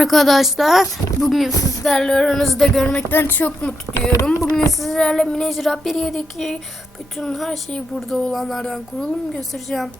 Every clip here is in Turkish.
Arkadaşlar bugün sizlerle aranızda görmekten çok mutluyum. Bugün sizlerle Minecraft 1.7'deki bütün her şeyi burada olanlardan kurulum göstereceğim.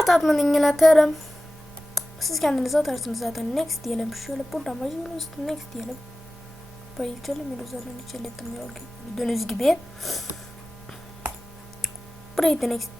Alt atma dingil atarım. Siz kendiniz atarsınız zaten. Next diyelim. Şöyle buradan başlıyoruz. Next diyelim. Burayı çelemiyoruz zaten hiç elletmiyor. Gördüğünüz gibi. Burayı da next.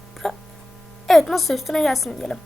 Evet masa üstüne gelsin diyelim.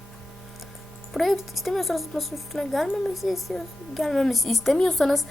Buraya istemiyorsanız masa üstüne gelmemesi istiyorsanız, gelmemesi istemiyorsanız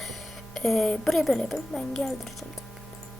eee buraya böyle yapın. Ben geldireceğim.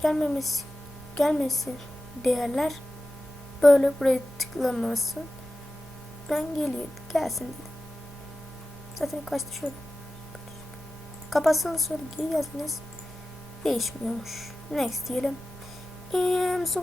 Gelmemesi gelmesi değerler böyle buraya tıklaması ben geliyor gelsin dedim. Zaten ilk başta şöyle kapatsanız sonra geri gelseniz değişmiyormuş. Next diyelim. Eee so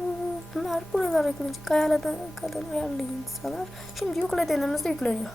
bunlar buralara eklenecek ayarladan kadın ayarlı insanlar. Şimdi yükle denemiz de yükleniyor.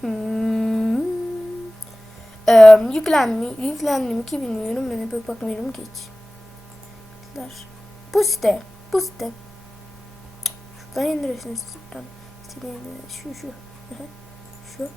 Hmm. Ee, yüklenmi, yüklendi ki bilmiyorum. Ben de pek bakmıyorum ki hiç. Bu site. Bu site. Şuradan indirirsiniz. Şuradan. Şu şu. Şu.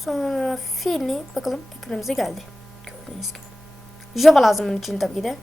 Sonra fiili bakalım ekranımıza geldi. Gördüğünüz gibi. Java lazım bunun için tabii ki de.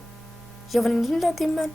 Java'nın linkini de atayım ben.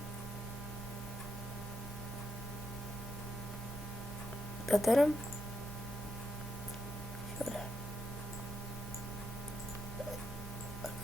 Atarım.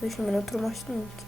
Arkadaşım ben oturmuştum ki.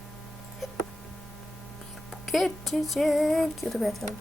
Bir buket çiçek. YouTube atalım.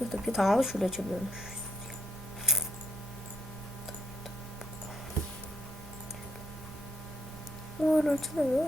YouTube yatağını şöyle açabiliyormuş. Oyun açılıyor.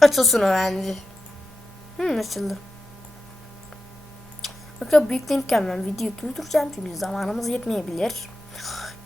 Açılsın o. Hmm açıldı. Bakın büyük denkken ben videoyu durduracağım çünkü zamanımız yetmeyebilir.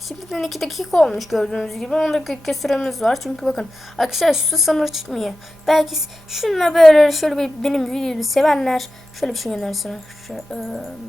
Şimdiden 2 dakika olmuş gördüğünüz gibi 10 dakika süremiz var. Çünkü bakın arkadaşlar şu sınır çıkmıyor. Belki şununla böyle şöyle bir benim videoyu sevenler şöyle bir şey göndersin. Ee,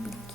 bilgi.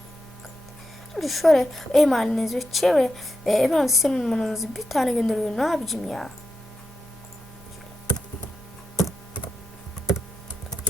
Şimdi şöyle emaliniz ve çevre e, email sistem bir tane gönderiyorum abicim ya.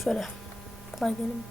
Şöyle. Kolay gelin.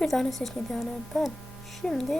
Bir tane seçmedi yani ben. Şimdi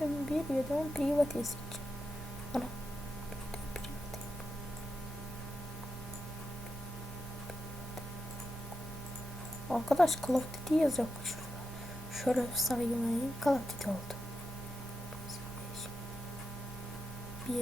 ben bir yerden private seçeceğim. Ana. Private. Arkadaş Call of Duty yazıyor şurada. Şöyle saymayın Call of Duty oldu. Bir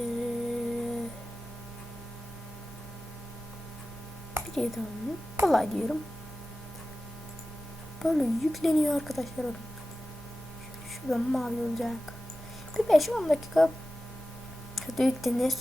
bir yerden kolay diyorum. Böyle yükleniyor arkadaşlar orada. Şuradan mavi olacak. Bir 5-10 dakika şurada yüklenir.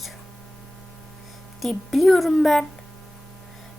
Diye biliyorum ben.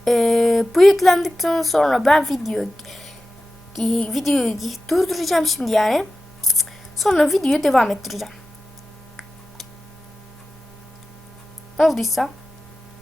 Ee, bu yüklendikten sonra ben video videoyu durduracağım şimdi yani. Sonra videoyu devam ettireceğim. Olduysa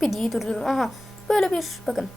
videoyu durdurun. Aha böyle bir bakın.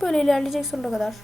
Böyle ilerleyecek sonuna kadar.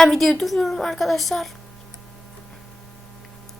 Ben videoyu duruyorum arkadaşlar.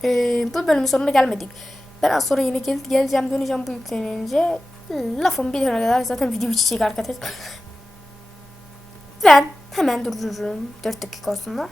Ee, bu bölümün sonuna gelmedik. Ben az sonra yine gel geleceğim döneceğim bu yüklenince. Lafım bitene kadar zaten video bitecek arkadaşlar. Ben hemen durdururum 4 dakika sonra.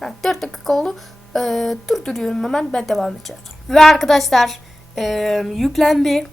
Ha, 4 dakika oldu. Ee, durduruyorum hemen ben devam edeceğim. Ve arkadaşlar e, yüklendi.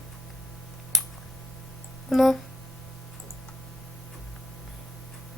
Bunu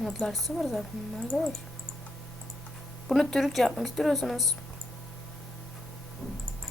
Modlar sıfır zaten arkadaş. Bunu Türkçe yapmak istiyorsanız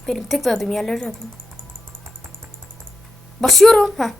benim tıkladığım yerleri yapın. Basıyorum. ha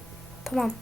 Tamam.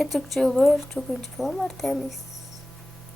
Ne Türkçe olur, çok oyuncu falan var. TMX.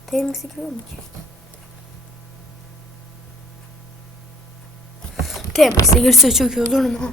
TMX'e giriyor mu ki? TMX'e girse çok iyi olur mu?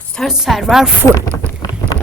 Ser server full.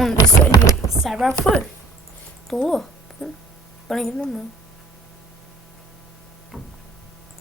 Onu da söyleyeyim. Server full. Dolu. Bakın. Bana girmiyor mu?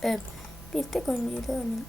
Evet. Bir tek oyuncuyu da oynayalım.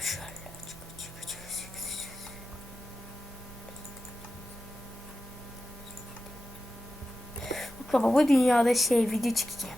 Şöyle. Baba bu dünyada şey video çekeceğim.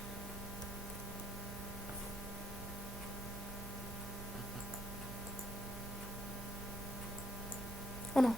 Ana.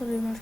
Arkadaşlar.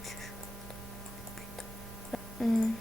Hmm.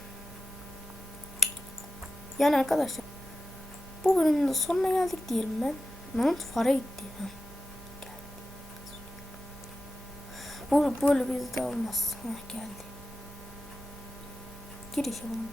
Yani arkadaşlar bu bölümün de sonuna geldik diyelim ben. Mount Far'a gitti. Bu böyle bizde olmaz. Ha, geldi. Giriş yapalım.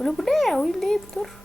Böyle bu ne? Oyun değil dur.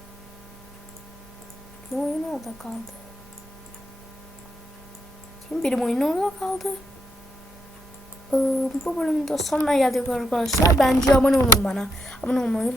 Benim oyun orada kaldı. Şimdi benim oyun orada kaldı. Ee, bu bölümün de sonuna geldik arkadaşlar. Bence abone olun bana. Abone olmayı